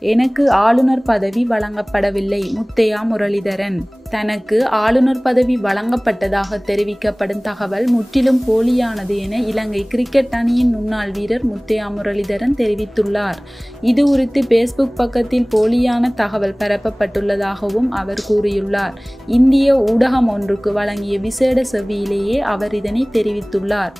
எனக்கு ஆளுநர் பதவி வழங்கப்படவில்லை முத்தையா முரளிதரன். தனக்கு ஆளுநர் பதவி வழங்கப்பட்டதாக தெரிவிக்கப்படும் தகவல் முற்றிலும் போலியானது என இலங்கை கிரிக்கெட் அணியின் முன்னாள் வீரர் முத்தையா முரளிதரன் தெரிவித்துள்ளார். இது குறித்து பேஸ்புக் பக்கத்தில் போலியான தகவல் பரப்பப்பட்டுள்ளதாகவும் அவர் கூறியுள்ளார். இந்திய ஊடகம் ஒன்றுக்கு வழங்கிய விசேட செவ்வியிலேயே அவர் இதனை தெரிவித்துள்ளார்.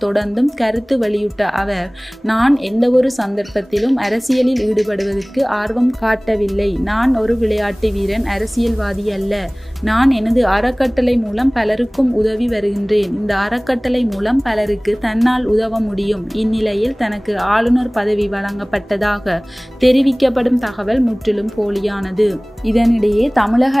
தொடர்ந்தும் கருத்து வெளியிட்ட அவர் நான் எந்தவொரு சந்தர்ப்பத்திலும் அரசியலில் ஈடுபடுவதற்கு ஆர்வம் காட்டவில்லை. நான் ஒரு விளையாட்டு வீரன் அரசியல்வாதி அல்ல. நான் நான் எனது அறக்கட்டளை மூலம் பலருக்கும் உதவி வருகின்றேன். இந்த அறக்கட்டளை மூலம் பலருக்கு தன்னால் உதவ முடியும். இந்நிலையில் தனக்கு ஆளுநர் பதவி வழங்கப்பட்டதாக தெரிவிக்கப்படும் தகவல் முற்றிலும் போலியானது. இதனிடையே தமிழக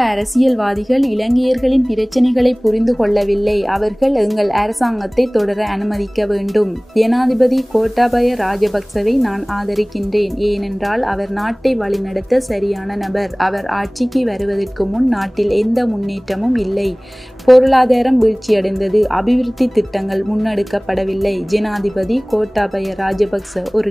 அரசியல்வாதிகள் இலங்கையர்களின் பிரச்சனைகளை புரிந்து கொள்ளவில்லை. அவர்கள் எங்கள் அரசாங்கத்தை தொடர அனுமதிக்க வேண்டும். ஜனாதிபதி கோட்டாபய ராஜபக்சவை நான் ஆதரிக்கின்றேன். ஏனென்றால் அவர் நாட்டை வழிநடத்த சரியான நபர். அவர் ஆட்சிக்கு வருவதற்கு முன் நாட்டில் எந்த முன் முன்னேற்றமும் இல்லை. பொருளாதாரம் வீழ்ச்சியடைந்தது. அபிவிருத்தி திட்டங்கள் முன்னெடுக்கப்படவில்லை. ஜனாதிபதி கோட்டாபய ராஜபக்ச ஒரு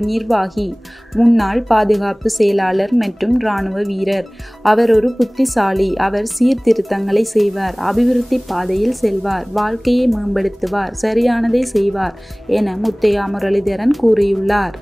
நிர்வாகி. முன்னாள் பாதுகாப்பு செயலாளர் மற்றும் இராணுவ வீரர். அவர் ஒரு புத்திசாலி. அவர் சீர்திருத்தங்களை செய்வார். அபிவிருத்தி பாதையில் செல்வார். வாழ்க்கையை மேம்படுத்துவார். சரியானதை செய்வார் என முத்தையா முரளிதரன் கூறியுள்ளார்.